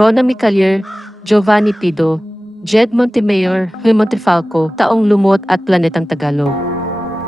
Rona Micalier, Giovanni Pido, Jed Montemayor, Huy Montefalco, Taong Lumot at Planetang Tagalog.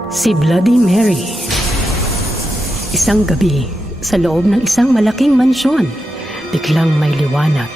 Si Bloody Mary. Isang gabi, sa loob ng isang malaking mansyon, biglang may liwanag.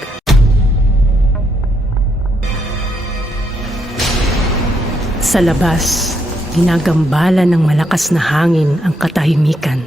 Sa labas, ginagambala ng malakas na hangin ang katahimikan.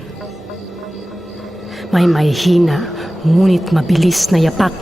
May mahihina, ngunit mabilis na yapak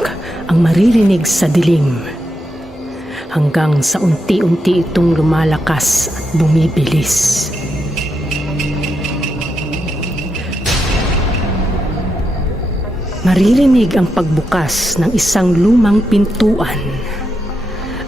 ang maririnig sa dilim. Hanggang sa unti-unti itong lumalakas at bumibilis. Maririnig ang pagbukas ng isang lumang pintuan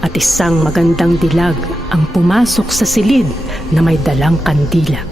at isang magandang dilag ang pumasok sa silid na may dalang kandila.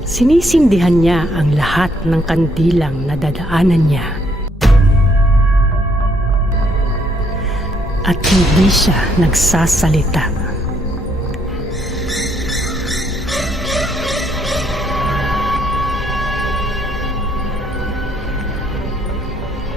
Sinisindihan niya ang lahat ng kandilang nadadaanan niya. At hindi siya nagsasalita.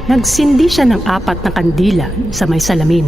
Nagsindi siya ng apat na kandila sa may salamin.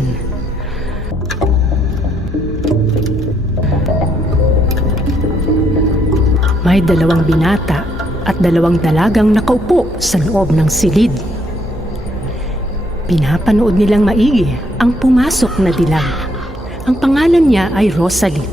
May dalawang binata at dalawang dalagang nakaupo sa loob ng silid. Pinapanood nilang maigi ang pumasok na dilag. Ang pangalan niya ay Rosalind.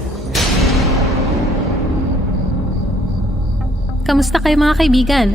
Kamusta kayo mga kaibigan?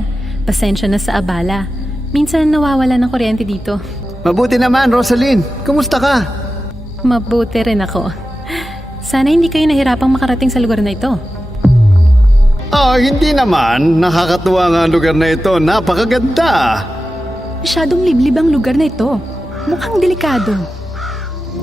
Pasensya na sa abala. Minsan nawawala ng kuryente dito. Mabuti naman, Rosaline. Kumusta ka? Mabuti rin ako. Sana hindi kayo nahirapang makarating sa lugar na ito. Ah, hindi naman. Nakakatuwa nga ang lugar na ito. Napakaganda. Masyadong liblib ang lugar na ito. Mukhang delikado.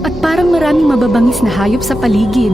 At parang maraming mababangis na hayop sa paligid.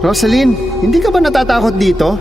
Rosaline, hindi ka ba natatakot dito?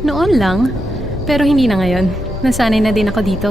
Noon lang, pero hindi na ngayon. Nasanay na din ako dito.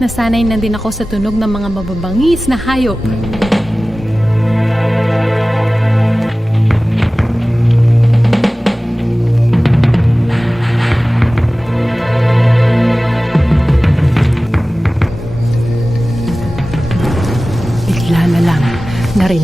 Nasanay na din ako sa tunog ng mga mababangis na hayop.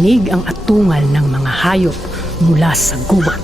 Narinig ang atungal ng mga hayop mula sa gubat.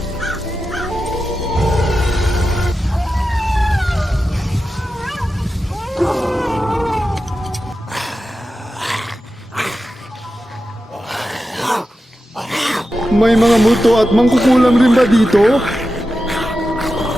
May mga multo at mangkukulam rin ba dito?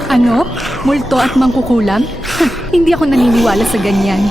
Ano? Multo at mangkukulam? Hindi ako naniniwala sa ganyan.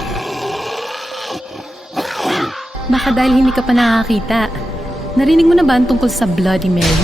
Baka dahil hindi ka pa nakakita. Narinig mo na ba ang tungkol sa Bloody Mary?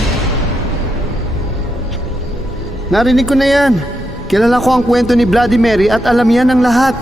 Narinig ko na yan. Kilala ko ang kwento ni Bloody Mary at alam yan ng lahat.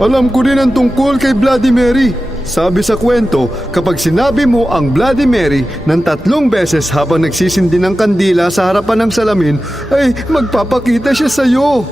Alam ko rin ang tungkol kay Bloody Mary. Sabi sa kwento, kapag sinabi mo ang Bloody Mary ng tatlong beses habang nagsisindi ng kandila sa harapan ng salamin, ay magpapakita siya sa'yo.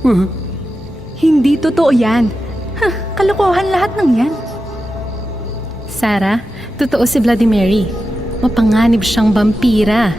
Hindi totoo yan. Huh, kalokohan lahat ng yan. Sarah, totoo si Bloody Mary. Mapanganib siyang vampira.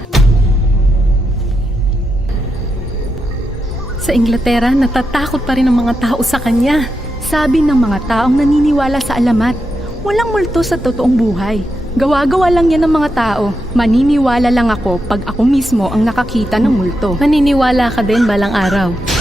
Sa Inglaterra, natatakot pa rin ang mga tao sa kanya. Sabi ng mga taong naniniwala sa alamat, walang multo sa totoong buhay. Gawa-gawa lang yan ng mga tao. Maniniwala lang ako pag ako mismo ang nakakita ng multo. Maniniwala ka din balang araw.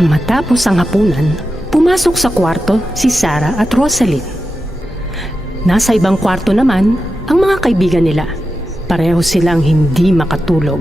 Matapos ang hapunan, pumasok sa kwarto si Sarah at Rosalind. Nasa ibang kwarto naman ang mga kaibigan nila. Pareho silang hindi makatulog.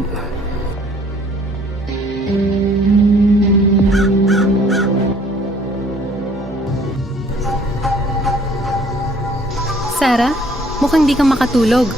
Sarah, mukhang di ka makatulog.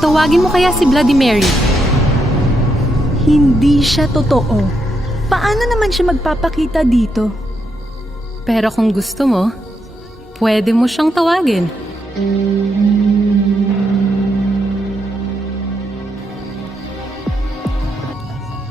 Tawagin mo kaya si Bloody Mary. Hindi siya totoo. Paano naman siya magpapakita dito? Pero kung gusto mo, pwede mo siyang tawagin.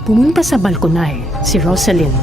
Pumunta sa balkonay si Rosalind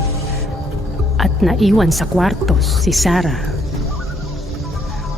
at naiwan sa kwartos si Sarah.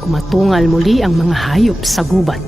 Umatungal muli ang mga hayop sa gubat.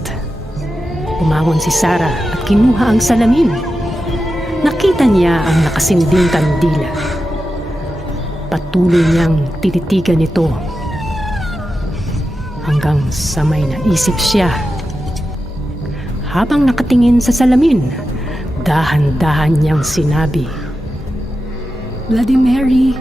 Umangon si Sarah at kinuha ang salamin. Nakita niya ang nakasinding kandila. Patuloy niyang tititigan ito hanggang sa may naisip siya. Habang nakatingin sa salamin, dahan-dahan niyang sinabi, Bloody Mary.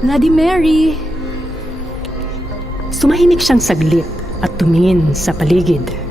Bloody Mary. Sumahimik siyang saglit at tumingin sa paligid.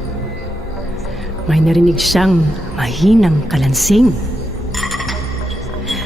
May narinig siyang mahinang kalansing.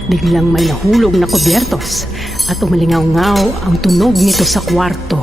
Biglang may nahulog na kubyertos at umalingaw-ngaw ang tunog nito sa kwarto.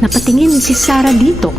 Napatingin si Sarah dito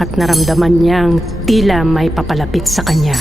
at naramdaman niyang tila may papalapit sa kanya.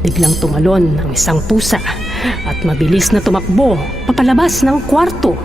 Biglang tumalon ang isang pusa at mabilis na tumakbo papalabas ng kwarto.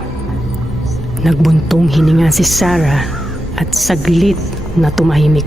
Nagbuntong hininga si Sarah at saglit na tumahimik.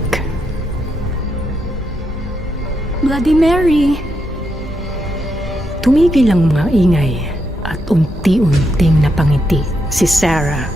Bloody Mary. Tumigil ang mga ingay at unti-unting napangiti si Sarah.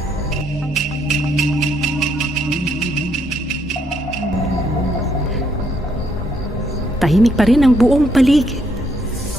Tahimik pa rin ang buong paligid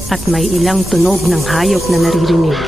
at may ilang tunog ng hayop na naririnig.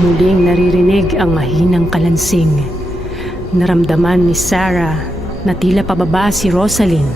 Muling naririnig ang mahinang kalansing. Naramdaman ni Sarah na tila pababa si Rosalind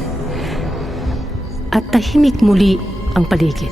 at tahimik muli ang paligid.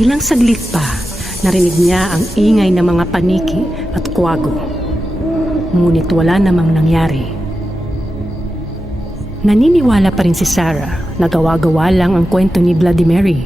Ilang saglit pa, narinig niya ang ingay ng mga paniki at kuwago. Ngunit wala namang nangyari. Naniniwala pa rin si Sarah na gawa-gawa lang ang kwento ni Mary.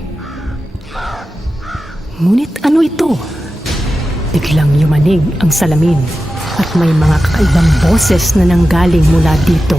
Ngunit ano ito? Biglang yumanig ang salamin at may mga kakaibang boses na nanggaling mula dito.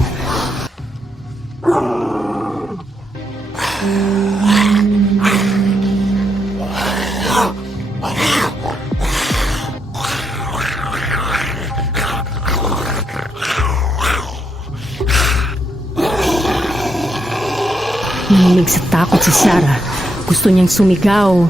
Nanginig sa takot si Sarah. Gusto niyang sumigaw.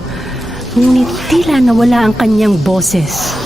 Ngunit tila nawala ang kanyang boses.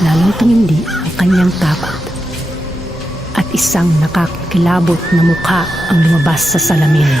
Lalong tumindi ang kanyang takot. At isang nakakilabot na mukha ang lumabas sa salamin.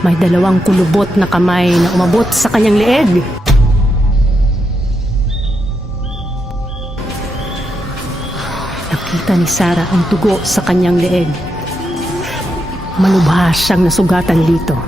May dalawang kulubot na kamay na umabot sa kanyang leeg. Nakita ni Sarah ang dugo sa kanyang leeg. Malubha siyang nasugatan dito.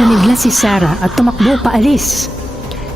Nanigla si Sarah at tumakbo paalis.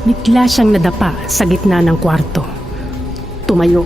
Bigla siyang nadapa sa gitna ng kwarto. Tumayo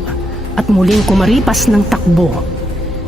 at muling kumaripas ng takbo.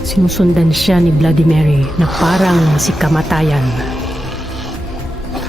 Sinusundan siya ni Bloody Mary na parang si kamatayan.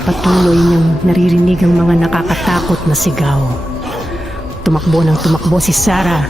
Patuloy niyang naririnig ang mga nakakatakot na sigaw. Tumakbo ng tumakbo si Sarah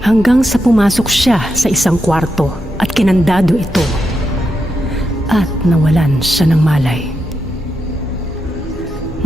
hanggang sa pumasok siya sa isang kwarto at kinandado ito at nawalan siya ng malay.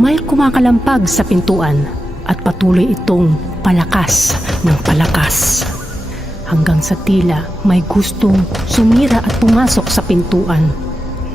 May kumakalampag sa pintuan at patuloy itong palakas ng palakas hanggang sa tila may gustong sumira at pumasok sa pintuan.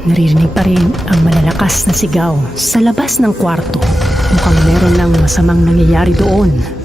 Naririnig pa rin ang malalakas na sigaw sa labas ng kwarto. Mukhang meron ng masamang nangyayari doon.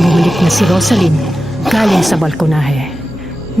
Bumalik na si Rosalind galing sa balkonahe.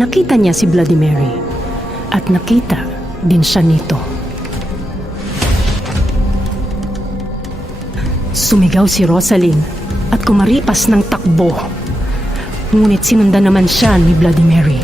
Nakita niya si Mary at nakita din siya nito. Sumigaw si Rosalind at kumaripas ng takbo. Ngunit sinundan naman siya ni Mary.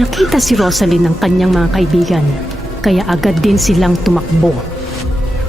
Nakita si Rosalind ng kanyang mga kaibigan, kaya agad din silang tumakbo.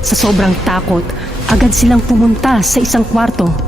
Sa sobrang takot, agad silang pumunta sa isang kwarto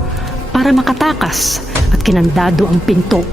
para makatakas at kinandado ang pinto.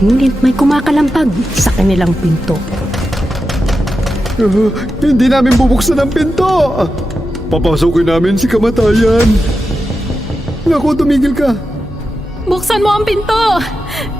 Ngunit may kumakalampag sa kanilang pinto. Uh, hindi namin bubuksan ang pinto. Papasukin namin si kamatayan. Naku, tumigil ka. Buksan mo ang pinto!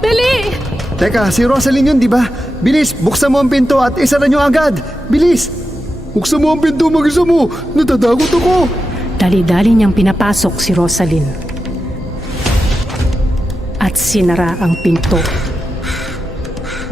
Dali! Teka, si Rosaline yun, di ba? Bilis, buksan mo ang pinto at isara nyo agad. Bilis! Buksan mo ang pinto, mag-isa mo. Natatakot ako. Dali-dali niyang pinapasok si Rosalind. At sinara ang pinto.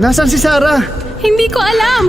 Nasaan si Sarah? Hindi ko alam!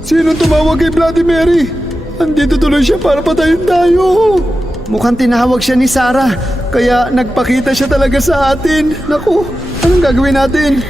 Sino tumawag kay Bloody Mary? Andito tuloy siya para patayin tayo. Mukhang tinawag siya ni Sarah, kaya nagpakita siya talaga sa atin. Naku, anong gagawin natin?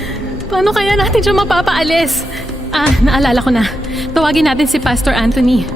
Paano kaya natin siya mapapaalis? Ah, naalala ko na. Tawagin natin si Pastor Anthony.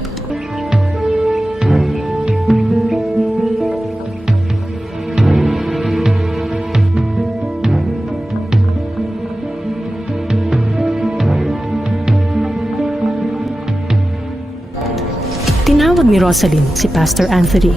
Ni Rosalind si Pastor Anthony.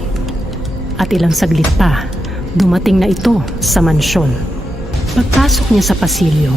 At ilang saglit pa, dumating na ito sa mansyon. Pagpasok niya sa pasilyo,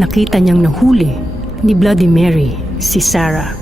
nakita niyang nahuli ni Bloody Mary si Sarah.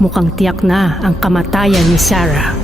Mukhang tiyak na ang kamatayan ni Sarah.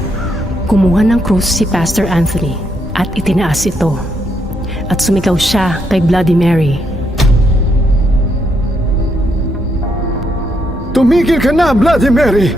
Kumuha ng krus si Pastor Anthony at itinaas ito. At sumigaw siya kay Bloody Mary Tumigil ka na, Bloody Mary!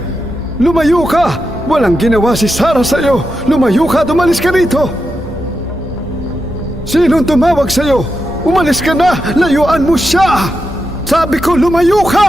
Lumayo ka! Walang ginawa si Sarah sa'yo! Lumayo ka at umalis ka rito! Sinong tumawag sa'yo? Umalis ka na! Layuan mo siya! Sabi ko, lumayo ka!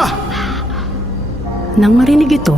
Nang marinig ito,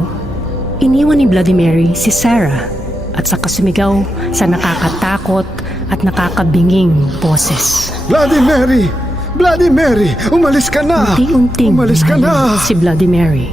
iniwan ni Bloody Mary si Sarah at saka sumigaw sa nakakatakot at nakakabinging boses. Bloody Mary! Bloody Mary! Umalis ka na! Unti-unting Umalis ka na! si Bloody Mary.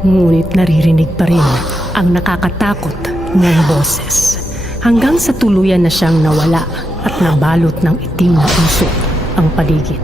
Ngunit naririnig pa rin ang nakakatakot niyang boses. Hanggang sa tuluyan na siyang nawala at nabalot ng itim na usok ang paligid.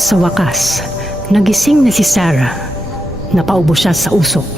Sa wakas, nagising na si Sarah. Napaubo siya sa usok.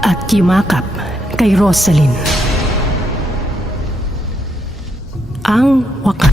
At yumakap kay Rosalind. Ang wakas.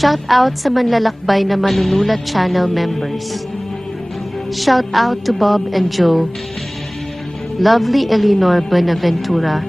Shout out sa manlalakbay na Manunulat Channel members. Shout out to Bob and Joe, Lovely Eleanor Buenaventura,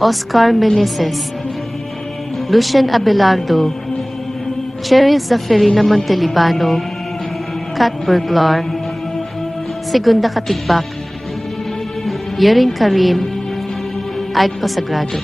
Oscar Meneses, Lucian Abelardo, Cheryl Zaferina Montelibano, Kat Burglar, Segunda Katigbak, Yering Karim, Aiko Sagrado,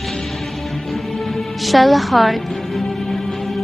Shella Hart,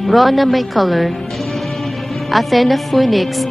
Rona May Color, Athena Phoenix,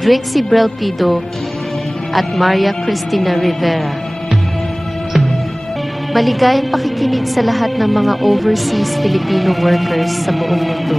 Drixie Brelpido, at Maria Cristina Rivera. Maligayang pakikinig sa lahat ng mga overseas Filipino workers sa buong mundo.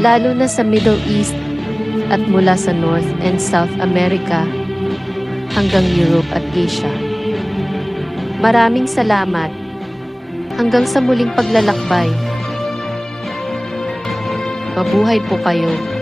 Lalo na sa Middle East at mula sa North and South America hanggang Europe at Asia. Maraming salamat. Hanggang sa muling paglalakbay. Mabuhay po kayo.